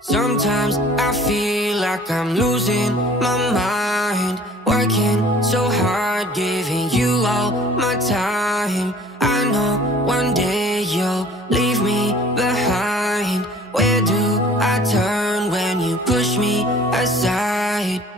Sometimes I feel like I'm losing my mind Working so hard, giving you all my time I know one day you'll leave me behind Where do I turn when you push me aside?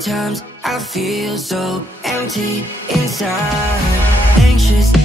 Sometimes I feel so empty inside. Anxious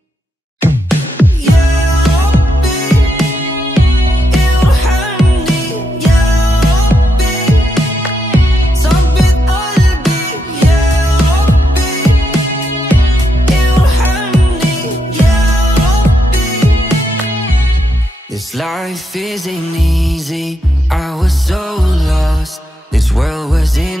This life isn't easy. I was so lost. This world was in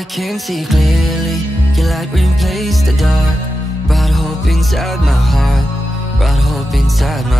I can see clearly. Your light replaced the dark. Brought hope inside my heart. Brought hope inside my